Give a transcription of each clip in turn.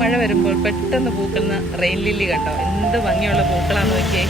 മഴ വരുമ്പോൾ പെട്ടെന്ന് പൂക്കുന്ന റെയിൻ ലില്ലി കണ്ടോ? എന്ത് ഭംഗിയുള്ള പൂക്കളാന്ന് നോക്കിയേ.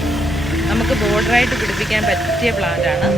നമുക്ക് ബോർഡറായിട്ട് പിടിപ്പിക്കാൻ പറ്റിയ പ്ലാന്റ് ആണ്.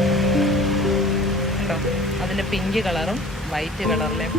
കണ്ടോ? അതിന്റെ പിങ്ക് കളറും വൈറ്റ് കളറിലെയും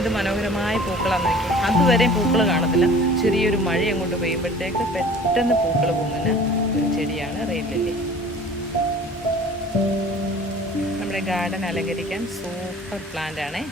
ഇത് മനോഹരമായ പൂക്കളാന്ന് നോക്കി അതുവരെ പൂക്കൾ കാണത്തില്ല. ചെറിയൊരു മഴ അങ്ങോട്ട് പെയ്യുമ്പോഴത്തേക്ക് പെട്ടെന്ന് പൂക്കൾ പൊങ്ങുന്ന ഒരു ചെടിയാണ് റെയിൻ ലില്ലി. നമ്മുടെ ഗാർഡൻ അലങ്കരിക്കാൻ സൂപ്പർ പ്ലാന്റ് ആണേ.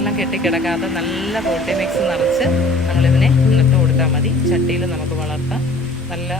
വെള്ളം കെട്ടിക്കിടക്കാതെ നല്ല പോട്ടി മിക്സ് നിറച്ച് നമ്മളിതിനെ നട്ട് കൊടുത്താൽ മതി. ചട്ടിയിൽ നമുക്ക് വളർത്താം. നല്ല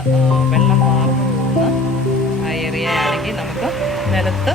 വെള്ളം മാർന്നു പോകുന്ന ആ ഏരിയ ആണെങ്കിൽ നമുക്ക് നിലത്ത്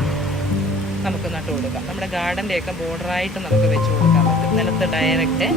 നമുക്ക് നട്ട് കൊടുക്കാം. നമ്മുടെ ഗാർഡന്റെയൊക്കെ ബോർഡറായിട്ട് നമുക്ക് വെച്ച് കൊടുക്കാൻ പറ്റും. നിലത്ത് ഡയറക്റ്റ്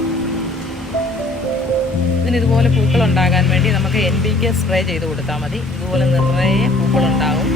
ഇതിന് ഇതുപോലെ പൂക്കൾ ഉണ്ടാകാൻ വേണ്ടി നമുക്ക് എൻ ബി കെ സ്പ്രേ ചെയ്ത് കൊടുത്താൽ മതി. ഇതുപോലെ നിറയെ പൂക്കളുണ്ടാകും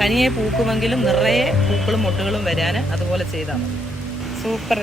തനിയെ പൂക്കുമെങ്കിലും നിറയെ പൂക്കളും മുട്ടുകളും വരാൻ അതുപോലെ ചെയ്താൽ മതി. സൂപ്പർ